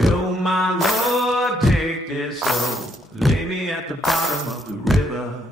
Oh my Lord, take this soul, lay me at the bottom of the river.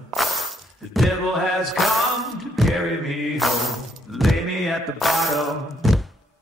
The devil has come to carry me home, lay me at the bottom,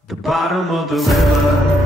the bottom of the river.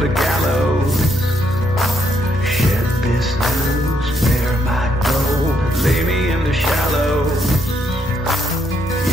The gallows. Shed this news, bear my gold, lay me in the shallows.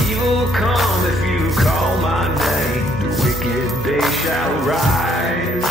Evil come if you call my name, the wicked they shall rise.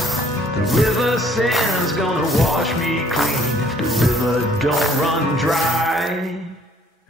The river sand's gonna wash me clean if the river don't run dry.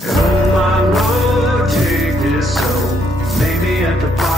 Oh my Lord, take this soul, lay me at the bottom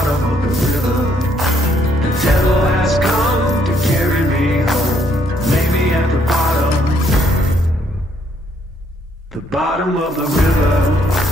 the bottom of the river.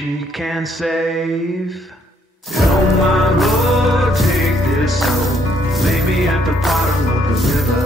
She can save. Oh my Lord, take this soul, lay me at the bottom of the river.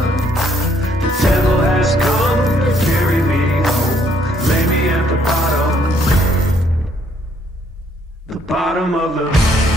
The devil has come to carry me home, lay me at the bottom, the bottom of the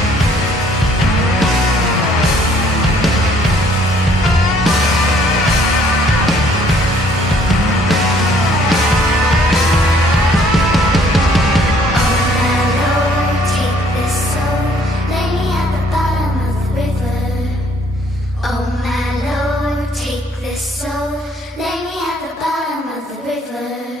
Lay me at the bottom of the river.